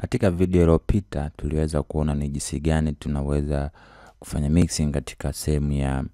Katika video iliyopita tuliweza kuona ni jinsi gani tunaweza kufanya mixing katika sehemu ya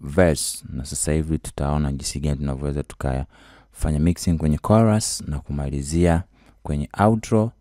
verse, na sasa hivi tutaona jinsi gani tunavyoweza tukafanya mixing kwenye chorus na kumalizia kwenye outro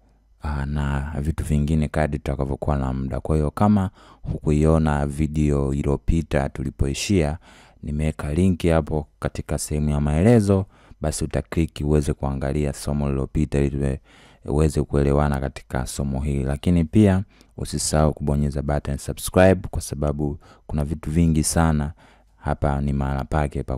uh, na vitu vingine kadri tutakavyokuwa na muda. Kwa hiyo kama hukuiona video iliyopita tulipoishia, nimeweka linki hapo katika sehemu ya maelezo, basi utakliki uweze kuangalia somo lililopita ili uweze kuelewana katika somo hili, lakini pia usisahau kubonyeza button subscribe, kwa sababu kuna vitu vingi sana hapa, ni mahala pake pa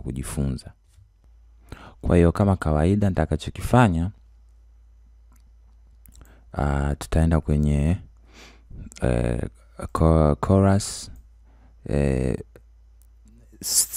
kujifunza. Kwa hiyo kama kawaida, nitakachokifanya uh, tutaenda kwenye uh, chorus uh,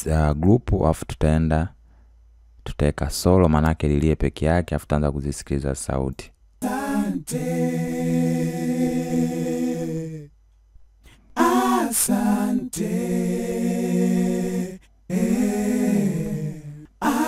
uh, group alafu tutaenda tutaweka solo, maanake lilie peke yake, afu tutaanza kuzisikiliza sauti. Asante,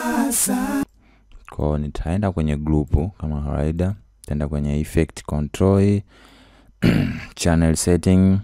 asante, Kwao nitaenda kwenye grupu kama kawaida, nitaenda kwenye effect control channel setting,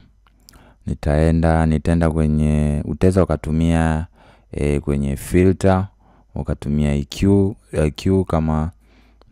nitaenda nitaenda kwenye, utaweza ukatumia e, kwenye filter ukatumia EQ, EQ kama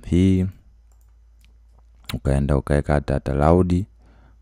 hii, ukaenda ukaweka hata hata laudi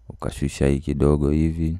ukashusha hii kidogo hivi,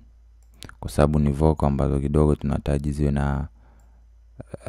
kwa sababu ni vocal ambazo kidogo tunahitaji ziwe na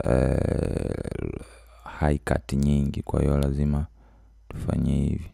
uh, high cut nyingi, kwa hiyo lazima tufanye hivi.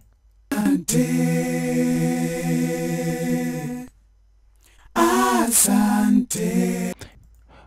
asante,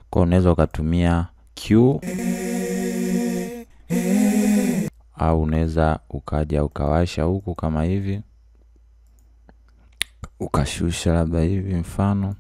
Kwa unaweza ukatumia Q au unaweza ukaja ukawasha huku kama hivi ukashusha labda hivi mfano.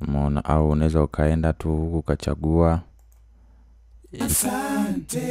Umeona, au unaweza ukaenda tu huku ukachagua. Asante,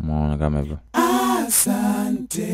umeona kama hivyo. asante,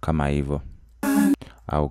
kama hivyo au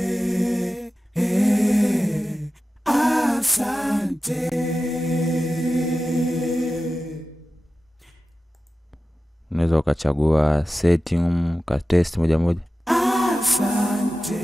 Asante, asante, unaweza ukachagua setting moja moja, asante,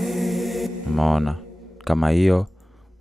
kama hiyo,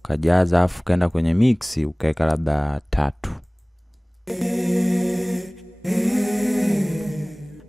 ukajaza afu ukaenda kwenye mix ukaweka labda tatu,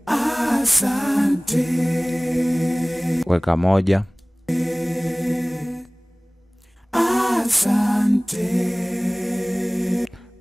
asante, weka moja, asante,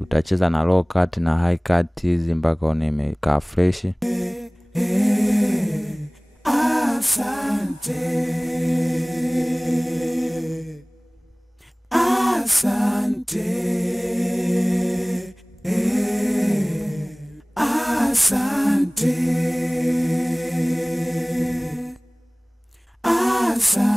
utacheza na low cut na high cut hizi mpaka one imekaa fresh. asante,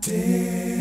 asante,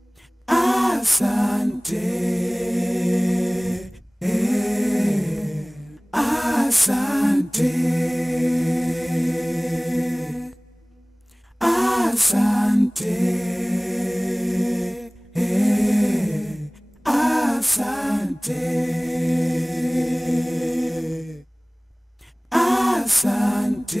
asante,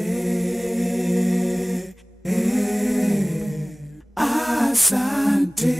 asante.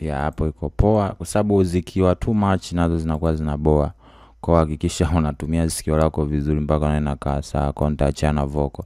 ya hapo iko poa, kwa sababu zikiwa too much nazo zinakuwa zinaboa. Kwa hakikisha unatumia sikio lako vizuri mpaka unaenda kaa sawa, kwa nitaachana vocal.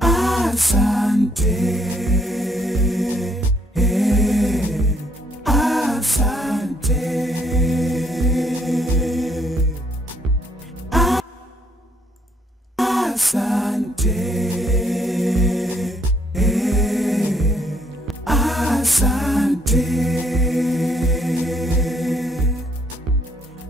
asante, asante,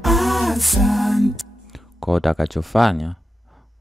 asante. Kwa utakachofanya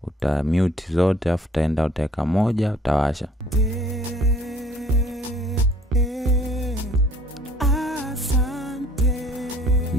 uta mute zote, afu utaenda utaweka moja, utawasha.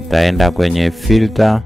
Utaenda kwenye filter,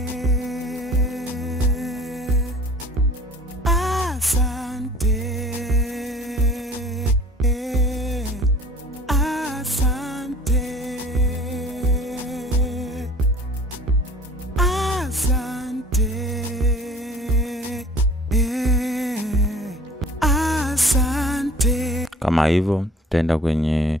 kama hivyo. taenda kwenye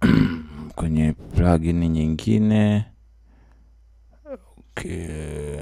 kwenye plugin nyingine okay.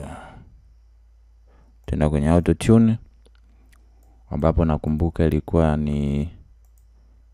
Utaenda kwenye auto tune ambapo nakumbuka ilikuwa ni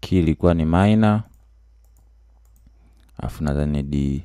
key ilikuwa ni minor, afu nadhani D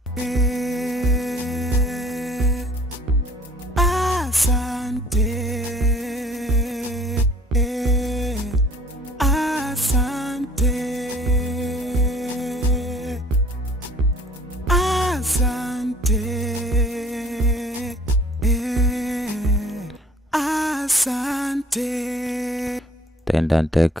dan TK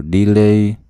delay.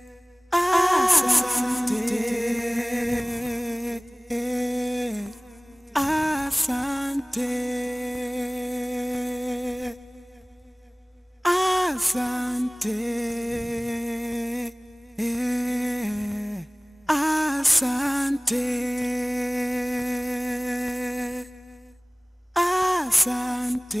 Asante.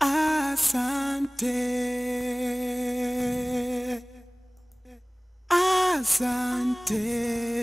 Asante. Asante.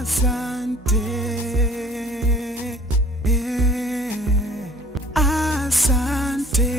Asante. Asante.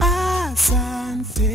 Asante.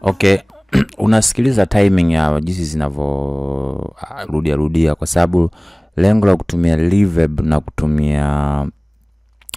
Okay, unasikiliza timing ya jinsi zinavyorudia rudia, kwa sababu lengo la kutumia reverb na kutumia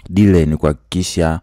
delay ni kuhakikisha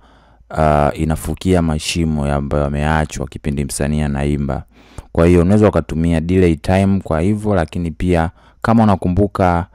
uh, inafukia mashimo ambayo yameachwa kipindi msanii anaimba. Kwa hiyo unaweza ukatumia delay time kwa hivyo, lakini pia kama unakumbuka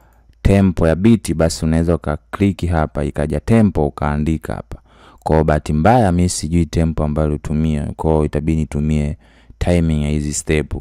tempo ya biti, basi unaweza ukakliki hapa ikaja tempo ukaandika hapa. Kwa bahati mbaya mi sijui tempo ambayo utumia, kwa hiyo itabidi nitumie timing ya hizi step.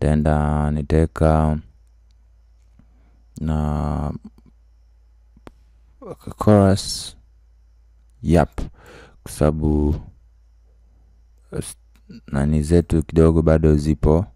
Nitaenda niteka na chorus yap, kwa sababu nani zetu kidogo bado zipo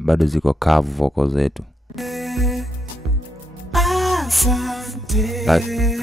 bado ziko kavu voko zetu. Asante.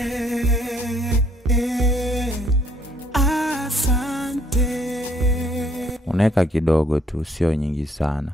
Unaweka kidogo tu, sio nyingi sana.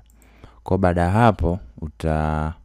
Kwa baada ya hapo utawasha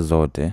zote,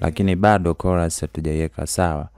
lakini bado chorus hatujaiweka sawa.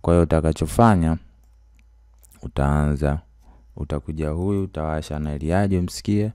Kwa hiyo utakachofanya utaanza, utakuja huyu, utawasha na iliaje msikie.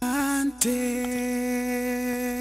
Asante.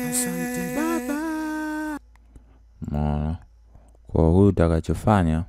Asante Baba. Kwa huyu utakachofanya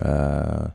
uh,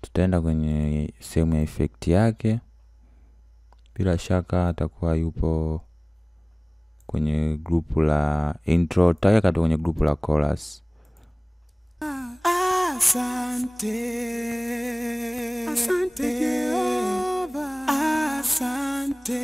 tutaenda kwenye sehemu ya effect yake. Bila shaka atakuwa yupo kwenye grupu la intro, tutaweka tu kwenye grupu la chorus. Asante. Asante Jehova. Asante.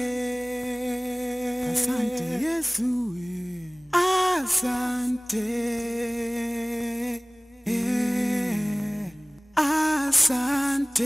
Asante Yesu. Asante. Eh. Asante.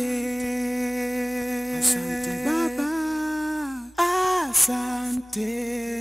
Asante Baba. Asante.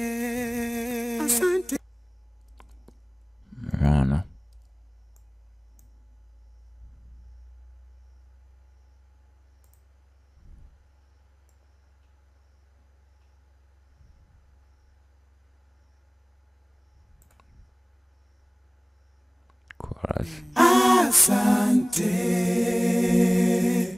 Chorus. Asante.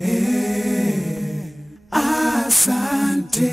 Eh. Asante.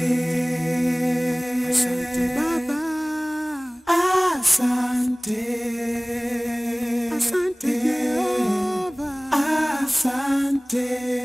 Asante Baba. Asante. Asante Jehova. Asante. Asante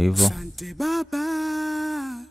hivyo. Asante Baba.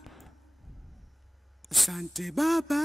Asante Baba.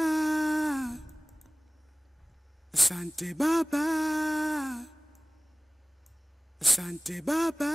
Asante Baba. Asante Baba.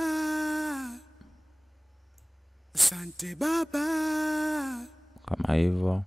Asante Baba. Kama hivyo.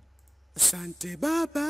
Asante Baba.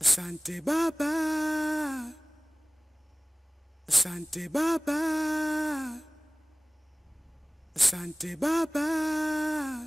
Asante Baba. Asante Baba. Asante Baba.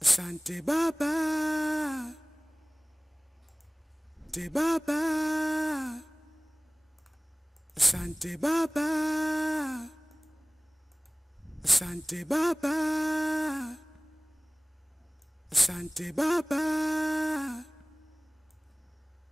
Asante Baba. Asante Baba. Asante Baba. Asante Baba. Asante Baba.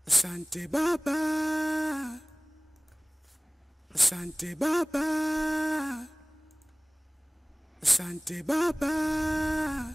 Asante Baba. Asante Baba. Asante Baba.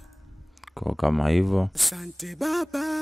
Kwa kama hivyo. Asante Baba.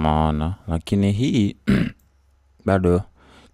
Umeona? Lakini hii bado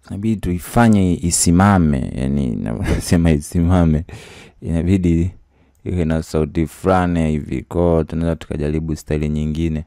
inabidi tuifanye isimame, yani nasema isimame, inabidi iwe na sauti fulani hivi. Kwao tunaweza tukajaribu staili nyingine.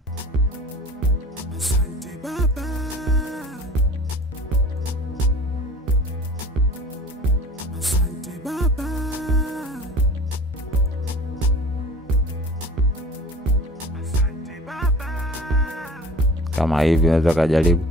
kama hivi unaweza ukajaribu.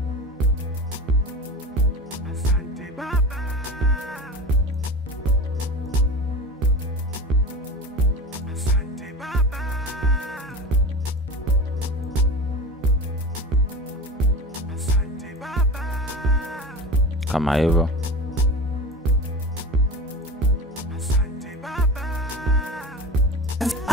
Kama hivyo.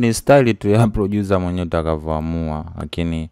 Ni style tu ya producer mwenyewe utakavyoamua, lakini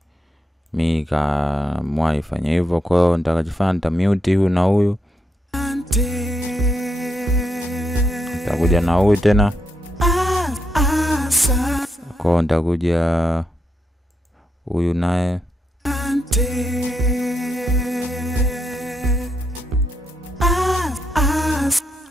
mi kaamua ifanya hivyo. Kwa hiyo nitakachofanya huyu na huyu, nitakuja na huyu tena. Kwa hiyo nitakuja huyu naye,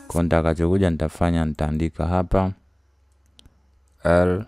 kwa nitakachokuja nitafanya nitaandika hapa L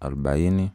arobaini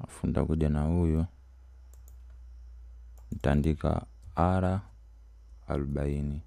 alafu nitakuja na huyu. Nitaandika r arobaini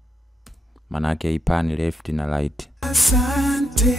maana yake ipani left na right. Asante.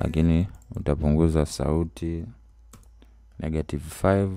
lakini utapunguza sauti negative 5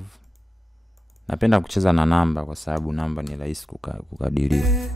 napenda kucheza na namba kwa sababu namba ni rahisi kuka, kukadiria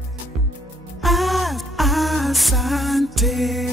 Asante.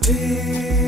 today.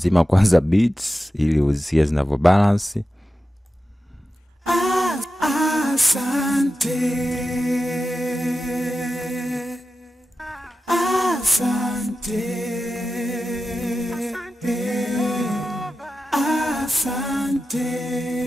Kwao utazima kwanza beats ili usikie zinavyo balance Ah, Asante. Asante. Asante. Asante.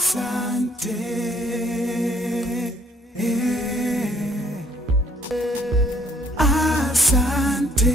Asante. Asante.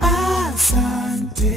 Asante.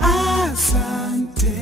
Asante.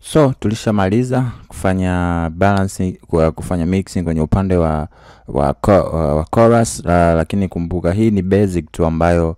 so tulishamaliza kufanya balancing kwa kufanya mixing kwenye upande wa wa, wa, wa chorus uh, lakini kumbuka hii ni basic tu ambayo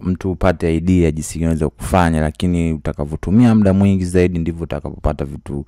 mtu upate idea jinsi unaweza kufanya lakini utakavyotumia muda mwingi zaidi ndivyo utakapopata vitu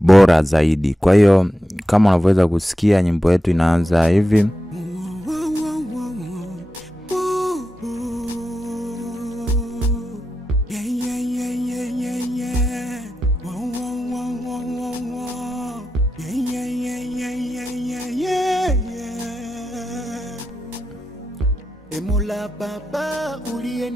bora zaidi. Kwa hiyo kama unavyoweza kusikia nyimbo yetu inaanza hivi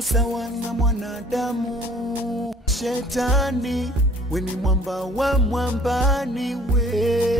sio sawa na mwanadamu. Shetani, we ni mwamba wa mwambani we.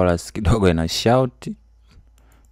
Chorus kidogo ina shout.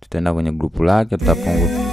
Tutaenda kwenye grupu lake tutapunguza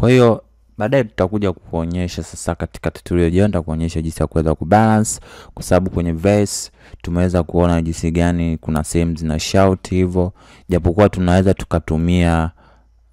kwa hiyo baadaye tutakuja kuonyesha sasa katika tutorial jao nitakuonyesha jinsi ya kuweza kubalance kwa sababu kwenye verse tumeweza kuona jinsi gani kuna sehemu zina shout hivyo japokuwa tunaweza tukatumia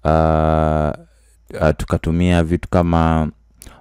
uh, uh, tukatumia vitu kama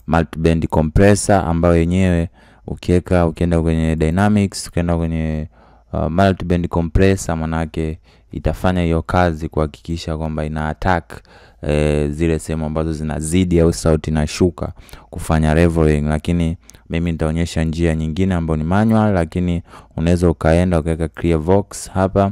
multiband compressor ambayo yenyewe ukiweka ukienda kwenye dynamics ukienda kwenye uh, multiband compressor manake itafanya hiyo kazi kuhakikisha kwamba ina attack e, zile sehemu ambazo zinazidi au sauti inashuka kufanya leveling, lakini mimi nitaonyesha njia nyingine ambayo ni manual, lakini unaweza ukaenda ukaweka clear vox hapa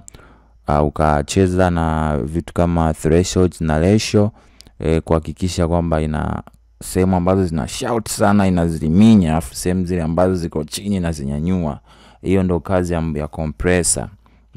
uh, ukacheza na vitu kama thresholds na ratio e, kuhakikisha kwamba ina sehemu ambazo zina shout sana inaziminya, alafu sehemu zile ambazo ziko chini inazinyanyua. Hiyo ndo kazi ya, compressor.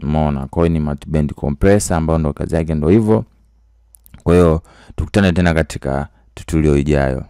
Umeona? Kwa hiyo ni multiband compressor ambayo ndo kazi yake ndo hivyo. Kwa hiyo tukutane tena katika tutorial ijayo.